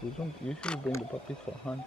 We don't usually bring the puppies for a hunt.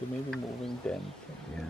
They may be moving dens. Yeah.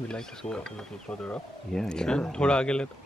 We like to go a little further up. Yeah, yeah. हाँ, थोड़ा आगे ले तो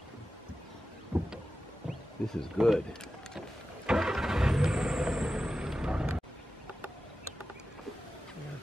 This is good.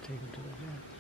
take him to the den.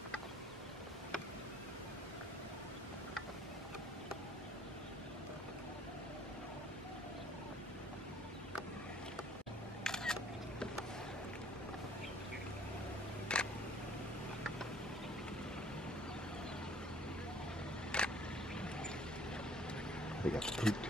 they got pooped.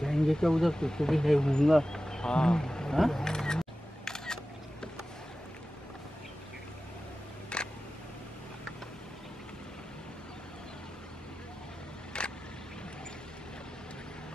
Dengeke uzak. Su bir havuzunda. Ha. ha?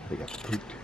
They got pooped.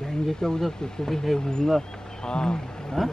जाएंगे क्या उधर तो सुबह है घूमूंगा हाँ हाँ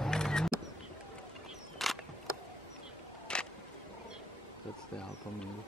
That's the alpha male.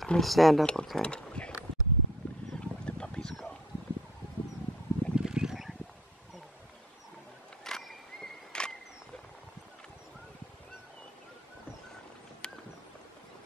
Let me stand up, okay?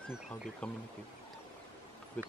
See how they communicate with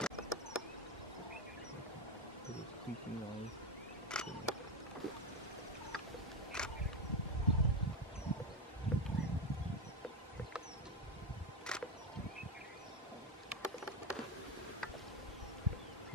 the speaking noise.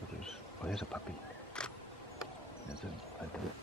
Oh, there's, oh, there's a puppy. There's a adult,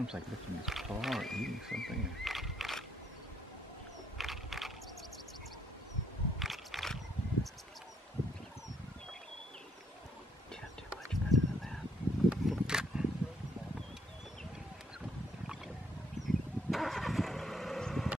Them's like looking paw or eating something.